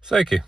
Sveiki!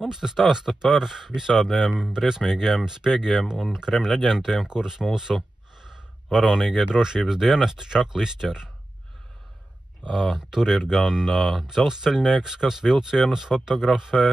Mums tas stāsta par visādiem briesmīgiem spiegiem un kremļa aģentiem, kurus mūsu varonīgie drošības dienesti čakli izķer. Uh, tur ir gan uh, dzelzceļnieks, kas vilcienus fotografē,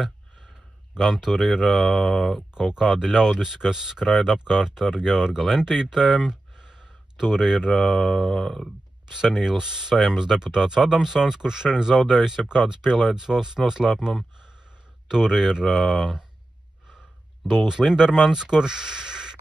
gan tur ir uh, kaut kādi ļaudis, kas skraida apkārt ar georga lentītēm. Tur ir uh, senīls saimas deputāts Adamsons, kurš šodien zaudējis jau kādas pielaides valsts noslēpumam. Tur ir uh, Dūls Lindermans, kurš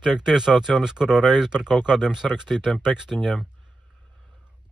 tiek tiesāts jau neskuro reizi par kaut kādiem sarakstītiem pekstiņiem.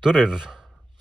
Tur ir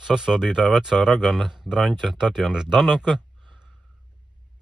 sasodītāja vecā ragana draņķa Tatjana Ždanuka,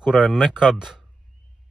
kurai nekad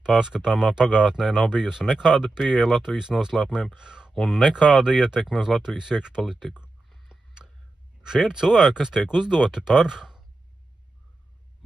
pārskatāmā pagātnē nav bijusi nekāda pieeja Latvijas noslēpumiem un nekāda ietekme uz Latvijas iekšpolitiku. Šie ir cilvēki, kas tiek uzdoti par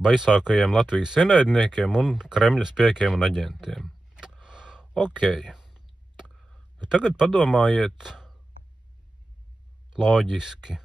baisākajiem Latvijas ienaidniekiem un Kremļa spēkiem un aģentiem. Ok. Bet tagad padomājiet loģiski,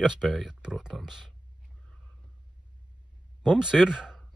ja spējat, protams. Mums ir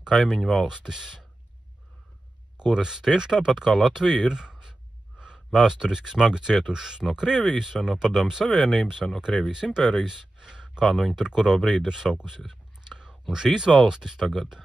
kaimiņu valstis, kuras tieši tāpat kā Latvija ir vēsturiski smagi cietušas no Krievijas, vai no Padomu Savienības, vai no Krievijas impērijas, kā nu viņi tur kuro brīdi ir saukusies. Un šīs valstis tagad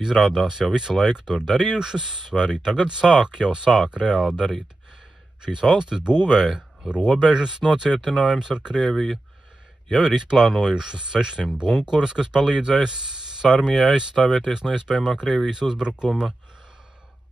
izrādās jau visu laiku to darījušas, vai arī tagad sāk jau sāk reāli darīt. Šīs valstis būvē robežas nocietinājums ar Krieviju, jau ir izplānojušas 600 bunkurus, kas palīdzēs armijai aizstāvēties no iespējamā Krievijas uzbrukuma.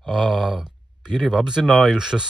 Uh, ir jau apzinājušas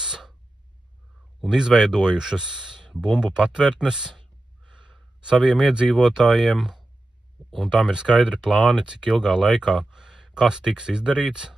un izveidojušas bumbu patvērtnes saviem iedzīvotājiem, un tam ir skaidri plāni, cik ilgā laikā kas tiks izdarīts.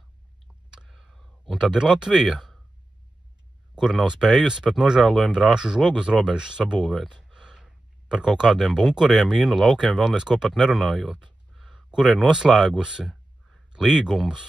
Un tad ir Latvija, kura nav spējusi pat nožēlojumu drāšu žogu uz robežas sabūvēt. Par kaut kādiem bunkuriem, mīnu laukiem vēl nesko pat nerunājot, kur ir noslēgusi līgumus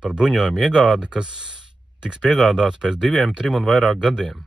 par bruņojumu iegādi, kas tiks piegādāts pēc diviem, trim un vairāk gadiem.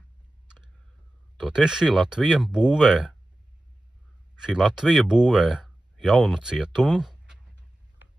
Toties šī Latvija būvē, šī Latvija būvē jaunu cietumu,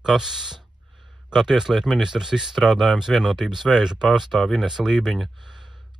kas, kā tieslietu ministrs izstrādājums vienotības vēža pārstāv Inese Lībiņa,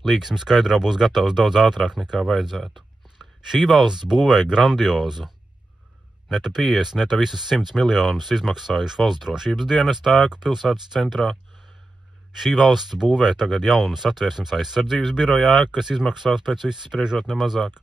līgsmi skaidrā būs gatavs daudz ātrāk nekā vajadzētu. Šī valsts būvē grandiozu, ne ta 50, ne ta visas 100 miljonus izmaksājuši valsts drošības dienas tēku pilsētas centrā, Šī valsts būvē tagad jaunu satversmes aizsardzības biroja ēku, kas izmaksās pēc viss spriežot nemazāk.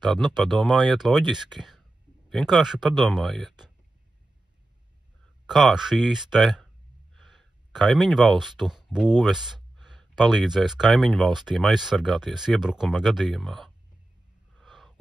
Tad nu padomājiet loģiski. Vienkārši padomājiet, kā šīs te kaimiņu valstu būves palīdzēs kaimiņu valstīm aizsargāties iebrukuma gadījumā.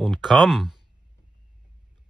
Un kam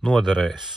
noderēs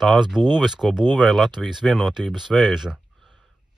tās būves, ko būvē Latvijas vienotības vēža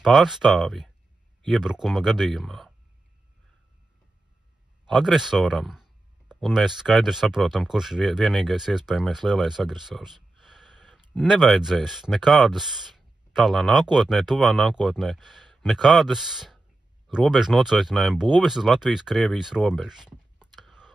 pārstāvi iebrukuma gadījumā. Agresoram, un mēs skaidri saprotam, kurš ir vienīgais iespējamais lielais agresors, nevajadzēs nekādas tālā nākotnē, tuvā nākotnē, nekādas robežu nocietinājuma būves uz Latvijas-Krievijas robežas.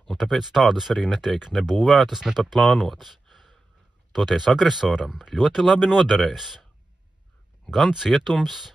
Un tāpēc tādas arī netiek nebūvētas, ne pat plānotas. Toties agresoram ļoti labi noderēs gan cietums,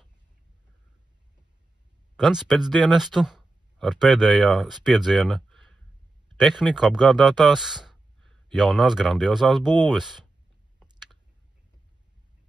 gan spēcdienestu ar pēdējā spiedziena tehniku apgādātās jaunās grandiozās būves,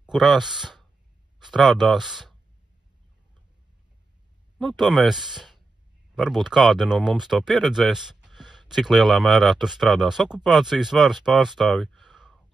kurās strādās. Nu, to mēs varbūt kādi no mums to pieredzēs, cik lielā mērā tur strādās okupācijas varas pārstāvi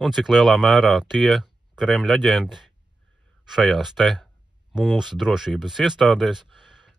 un cik lielā mērā tie Kremļa aģenti šajās te mūsu drošības iestādēs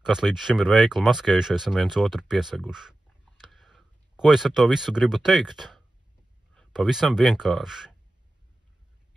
kas līdz šim ir veikli maskējušies un viens otru pieseguši. Ko es ar to visu gribu teikt? Pavisam vienkārši.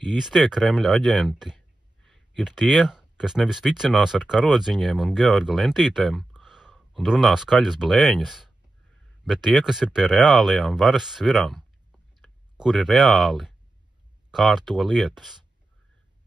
Īstie Kremļa aģenti ir tie, kas nevis vicinās ar karodziņiem un georga lentītēm un runā skaļas blēņas, bet tie, kas ir pie reālajām varas svirām, kuri reāli kārto lietas.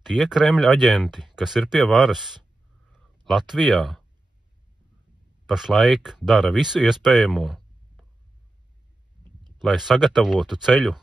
Tie Kremļa aģenti, kas ir pie varas Latvijā, pašlaik dara visu iespējamo, lai sagatavotu ceļu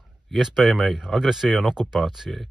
iespējamai agresijai un okupācijai.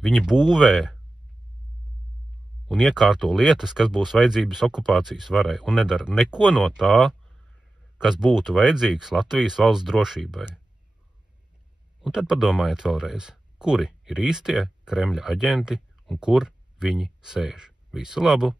Viņi būvē un iekārto lietas, kas būs vajadzības okupācijas varai, un nedara neko no tā, kas būtu vajadzīgs Latvijas valsts drošībai. Un tad padomājiet vēlreiz, kuri ir īstie Kremļa aģenti un kur viņi sēž. Visu labu!